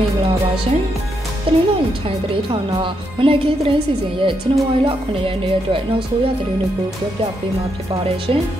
မင်္ဂလာပါရှင်။တနင်္လာရီထိုင်သတင်းဌာနမနက်ခင်းသတင်းစီစဉ်ရဲ့ဇန်နဝါရီလ9ရက်နေ့အတွက်နောက်ဆိုးရသတင်းတွေကိုပြောပြပေးမှာဖြစ်ပါတယ်ရှင်။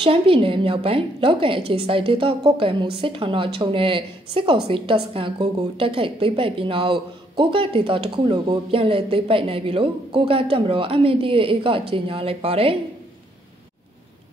ရှမ်းပြည်နယ်မြောက်ပိုင်းလောက်ကန်အခြေစိုက်ဒေသကော့ကံမှုစစ်ဌာနချုပ်နဲ့စစ်ကောင်စီတပ်စခန်းကိုကိုတက်ခိုက်သိမ်းပိုက်ပြီးနောက်ကိုကဒေတာတစ်ခုလိုကိုပြန်လည်သိမ်းပိုက်နိုင်ပြီလို့ကိုကတက်မတော် MNDAA ကကြေညာလိုက်ပါတယ်။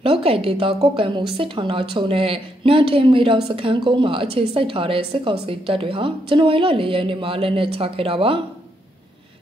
လောက်ကင်ဒေတာကော့ကံမှုစစ်ဌာနချုပ်နဲ့နန်ထေမေတော်စခန်းကုန်းမှာအခြေစိုက်ထားတဲ့စစ်ကောင်စီတပ်တွေဟာဇန်နဝါရီလ၄ရက်နေ့မှာလက်နက်ချခဲ့တာပါ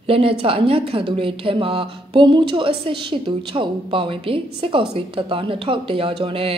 လက်နက်ချအညက်ခံသူတွေထဲမှာဗိုလ်မှူးချုပ်အစစ်ရှိသူ6ဦးပါဝင်ပြီးစစ်ကောင်စီတပ်သား2100ကျော်နဲ့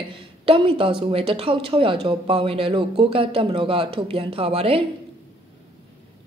တပ်မိသားစုဝဲ1600ကျော်ပါဝင်တယ်လို့ကိုကတ်တပ်မတော်ကထုတ်ပြန်ထားပါတယ်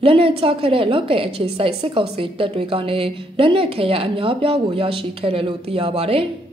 လက်နက်ချခဲ့တဲ့လောက်ကင်အခြေစိုက်စစ်ကောင်စီတပ်တွေကနေလက်နက်ခဲရအများပြားကိုရရှိခဲ့တယ်လို့သိရပါတယ်။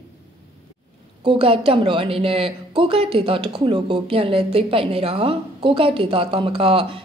ကိုကတက်မတော်အနေနဲ့ကိုကဒေတာတစ်ခုလိုကိုပြန်လဲသိပ်ပိုက်နေတာဟာကိုကဒေတာတာမက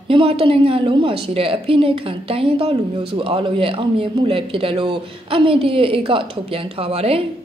မြန်မာတနိုင်ငံလုံးမှာရှိတဲ့အဖိနှိတ်ခံတိုင်းရင်းသားလူမျိုးစုအားလုံးရဲ့အောင်မြင်မှုလည်းဖြစ်တယ်လို့ MNDAA ကထုတ်ပြန်ထားပါတယ်။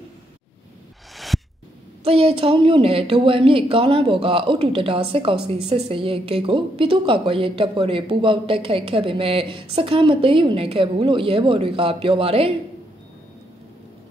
တရေချောင်းမြို့နယ်ဒဝံမြစ်ကားလမ်းပေါ်ကအုတ်တူတတာစစ်ကောင်စီစစ်စေရေးဂိတ်ကိုပြည်သူ့ကာကွယ်ရေးတပ်ဖွဲ့တွေပူးပေါင်းတိုက်ခိုက်ခဲ့ပေမဲ့စခန်းမသေးယူနိုင်ခဲ့ဘူးလို့ရဲဘော်တွေကပြောပါတယ်။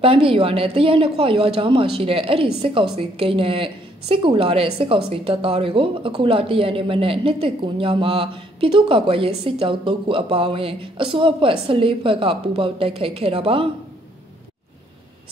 ပန်းပြေရွာနဲ့တရက်နှစ်ခွရွာကြားမှာရှိတဲ့အဲ့ဒီစစ်ကောက်စီဂိတ်နဲ့စစ်ကူလာတဲ့စစ်ကောက်စီတပ်သားတွေကိုအခုလာတရက်နေ့မနေ့နှစ်သက်ကူညမှာပြည်သူ့ကာကွယ်ရေးစစ်ကြောင်း၃ခုအပါအဝင်အစိုးအဖွဲ့14ဖွဲ့ကပူးပေါင်းတိုက်ခိုက်ခဲ့တာပါ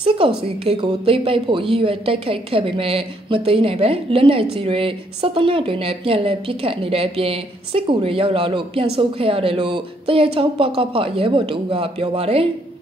စစ်ကောင်စီဂိတ်ကိုသိမ်းပိုက်ဖို့ရည်ရွယ်တိုက်ခိုက်ခဲ့ပေမဲ့မသိနိုင်ပဲလက်နက်ကြီးတွေစက်တနတ်တွေနဲ့ပြန်လည်ပစ်ခတ်နေတဲ့အပြင်စစ်ကူတွေရောက်လာလို့ပြန်ဆုတ်ခဲ့ရတယ်လို့တရချောင်းပကဖရဲဘော်တူကပြောပါတယ်။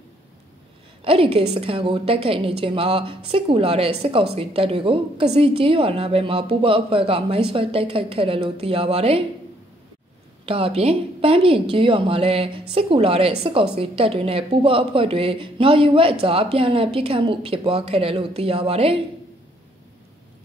အဲ့ဒီကိစခန်းကိုတိုက်ခိုက်နေချိန်မှာစစ်ကူလာတဲ့စစ်ကောက်စီတပ်တွေကိုကစီကျေးရွာလမ်းဘက်မှာပူပေါအဖွဲ့ကမိုင်းဆွဲတိုက်ခိုက်ခဲ့တယ်လို့သိရပါဗျ။ဒါအပြင်ပန်းပြင်ကျေးရွာမှာလည်းစစ်ကူလာတဲ့စစ်ကောက်စီတပ်တွေနဲ့ပူပေါအဖွဲ့တွေနော်ရီဝက်အကြားအပြန်အလှန်ပစ်ခတ်မှုဖြစ်ပွားခဲ့တယ်လို့သိရပါဗျ။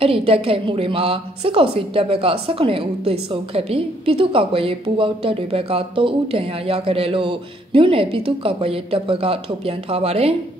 အဲ့ဒီတက်ခိုက်မှုတွေမှာစစ်ကောင်စီတပ်ဘက်က18ဦးသေဆုံးခဲ့ပြီးပြည်သူ့ကာကွယ်ရေးပူးပေါင်းတပ်တွေဘက်က3ဦးဒဏ်ရာရခဲ့တယ်လို့မြို့နယ်ပြည်သူ့ကာကွယ်ရေးတပ်ဖွဲ့ကထုတ်ပြန်ထားပါတယ်။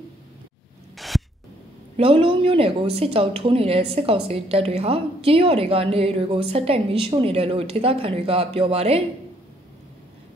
လုံးလုံးမျိုးနယ်ကိုစစ်ကြောင်းထိုးနေတဲ့စစ်ကောင်စီတပ်တွေဟာကြီးရော်တွေကနေတွေကိုဆက်တိုက်မီးရှို့နေတယ်လို့ဒေသခံတွေကပြောပါတယ်။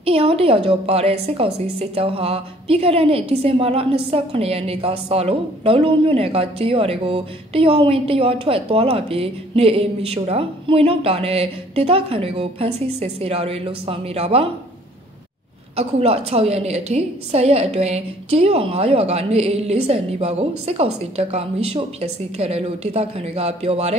အင်အားတရာကျော်ပါတဲ့စစ်ကောင်စီစစ်ကြောင်းဟာပြီးခဲ့တဲ့နှစ်ဒီဇင်ဘာလ28ရက်နေ့ကစလို့လုံးလုံးမျိုးနယ်ကကြီးရော်တွေကိုတရွာဝင်တရွာထွက်သွားလာပြီးနေအိမ်မီးရှို့တာမှွေနောက်တာနဲ့ဒေသခံတွေကိုဖမ်းဆီးစစ်ဆေးတာတွေလှုပ်ဆောင်နေတာပါ။အခုလ6ရက်နေ့အထိ10ရက်အတွင်းကြေးရွာ9ရွာကနေအေး40နီးပါးကိုစစ်ကောင်စီတပ်ကမီးရှို့ဖျက်ဆီးခဲ့တယ်လို့ဒေသခံတွေကပြောပါတ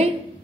ယ်။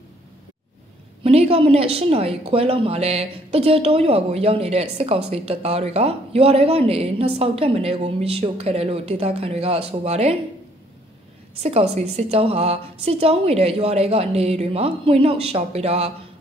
မနေ့ကမနေ့8နာရီခွဲလောက်မှာလဲတကြတောရွာကိုရောက်နေတဲ့စစ်ကောင်စီတပ်သားတွေကရွာထဲကနေနှစ်ဆောက်ထက်မင်းကိုမီးရှို့ခဲ့တယ်လို့ဒေသခံတွေကဆိုပါတယ်။စစ်ကောင်စီစစ်ကြောင်းဟာစစ်ကြောင်းဝေတဲ့ရွာတွေကနေတွေမှာမှွေနှောက်ရှာဖွေတာ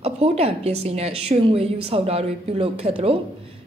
အဖိုးတန်ပစ္စည်းနဲ့ရွှေငွေယူဆောက်တာတွေပြုလုပ်ခဲ့တယ်လို့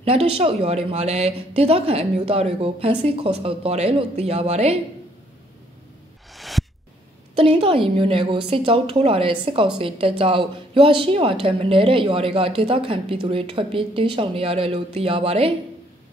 လက်တလျှောက်ရွာတွေမှာလည်းဒေသခံအမျိုးသားတွေကိုဖမ်းဆီးခေါ်ဆောင်သွားတယ်လို့သိရပါဗျ။ တနင်္သာရီမြို့နယ်ကိုစစ်ကြောင်းထိုးလာတဲ့စစ်ကောင်စီတပ်ကြောင့်ရွာရှိရွာထက်မနည်းတဲ့ရွာတွေကဒေသခံပြည်သူတွေထွက်ပြေးတေးရှောင်နေရတယ်လို့သိရပါဗျ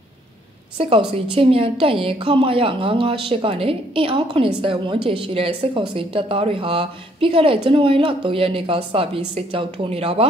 ။စစ်ကောင်စီချင်းမြန်တက်ရင်ခမာရ958ကနေအင်အား80ဝန်းကျင်ရှိတဲ့စစ်ကောင်စီတပ်သားတွေဟာပြီးခဲ့တဲ့ဇန်နဝါရီလ3ရက်နေ့ကစပြီးစစ်ကြောင်းထိုးနေတာပါ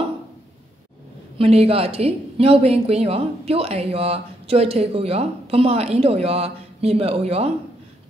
။မနေ့ကအထိမြောက်ပင်ကွင်းရွာပြို့အံရွာကျွဲထေကုရွာဗမာအင်းတော်ရွာမြေမအိုရွာ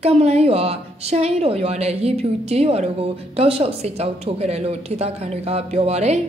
ကံမလန်းရွာရှမ်းအင်းတော်ရွာနဲ့ရေဖြူကျေးရွာတို့ကိုတောက်လျှောက်စစ်ကြောင်းထိုးခဲ့တယ်လို့ဒေသခံတွေကပြောပါတယ်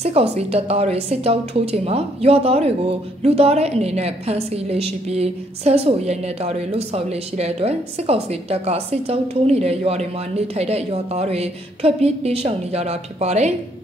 စစ်ကောင်စီတပ်သားတွေစစ်ကြောင်းထိုးချိန်မှာရွာသားတွေကိုလူသားတဲ့အနေနဲ့ဖမ်းဆီးလေးရှိပြီးဆဲဆိုရိုက်နေတာတွေလွတ်ဆော်လေးရှိတဲ့အတွက်စစ်ကောင်စီတပ်ကစစ်ကြောင်းထိုးနေတဲ့ရွာတွေမှာနေထိုင်တဲ့ရွာသားတွေထွက်ပြေးတေးရှောင်နေကြတာဖြစ်ပါတယ်။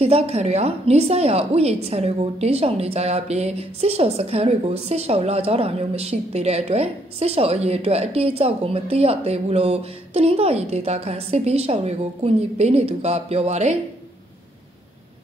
ဒေသခံတွေဟာနေဆက်ရာဥယျာဉ်ခြံတွေကိုတေးရှောင်နေကြရပြီးစစ်ရှော်စခန်းတွေကိုစစ်ရှော်လာကြတာမျိုးမရှိသေးတဲ့အတွက်စစ်ရှော်အရေးအတွက်အတေးအကြောက်ကိုမသိရသေးဘူးလို့တနင်္သာရီဒေသခံစစ်ပေးရှော်တွေကိုကူညီပေးနေသူကပြောပါတယ်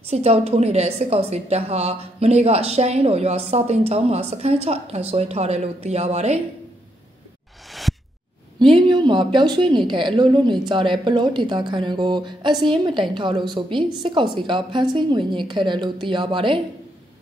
စစ်ကြောထိုးနေတဲ့စစ်ကောက်စီတပ်ဟာမနေ့ကရှမ်းအင်းတော်ရွာစာတင်ကျောင်းမှာစခန်းချတန်ဆွဲထားတယ်လို့သိရပါတယ်။ မြေမျိုးမှာပျောက်ရွှေ့နေတဲ့အလို့လို့နေကြတဲ့ပလောဒေတာခန်တွေကိုအစည်းအမတိုင်ထားလို့ဆိုပြီးစစ်ကောင်စီကဖမ်းဆီးငွေညှစ်ခဲ့တယ်လို့သိရပါဗျ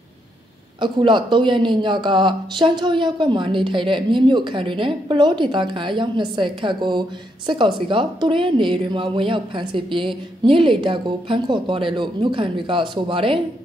။အခုလ3ရက်နေ့ညကရှမ်းချောင်းရပ်ကွက်မှာနေထိုင်တဲ့မြင်းမြို့ခံတွေနဲ့ပလောဒေတာခံအယောက်20ခန့်ကိုစစ်ကောင်စီကသူတို့ရဲ့နေအိမ်တွေမှာဝင်ရောက်ဖမ်းဆီးပြီးမြေလေတပ်ကိုဖမ်းခေါ်သွားတယ်လို့မြို့ခံတွေကဆိုပါတယ်။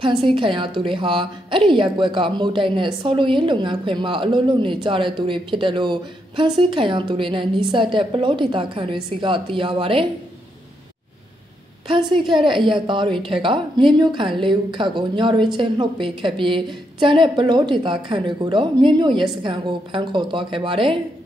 ဖမ်းဆီးခံရသူတွေဟာအဲ့ဒီရက်ကွက်ကမုတ်တိုင်နဲ့ဆော်လိုရေးလုပ်ငန်းခွင်မှာအလုပ်လုပ်နေကြတဲ့သူတွေဖြစ်တယ်လို့ဖမ်းဆီးခံရသူတွေနဲ့နှိစက်တဲ့ပလောဒေတာခံတွေစီကသိရပါဗျ။ဖမ်းဆီးခဲ့တဲ့အရက်သားတွေထက်ကမြေမြို့ခံ၄ဦးခန့်ကိုညရွေးချင်းနှုတ်ပေးခဲ့ပြီးကျန်တဲ့ဘလောဒေတာခန့်တွေကိုတော့မြေမြို့ရဲစခန်းကိုဖမ်းခေါ်သွားခဲ့ပါတယ်။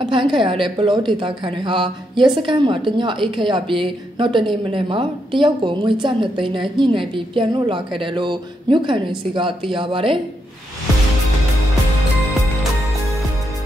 အဖမ်းခံရတဲ့ဘလောဒေတာခန့်တွေဟာရဲစခန်းမှာတညအိတ်ခဲ့ရပြီးနောက်တနေ့မနေ့မှာတယောက်ကိုငွေကျပ်2သိန်းနဲ့ညှိနှိုင်းပြီးပြန်လွတ်လာခဲ့တယ်လို့မြို့ခံတွေစီကသိရပါတယ်။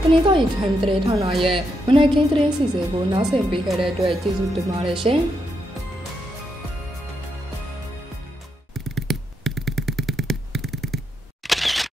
တနေ့တော့ time တရေထောင်းလာရဲ့မနက်ခင်းတရေစီစဉ်ကိုနားဆင်ပေးခဲ့တဲ့အတွက်ကျေးဇူးတင်ပါတယ်ရှင်။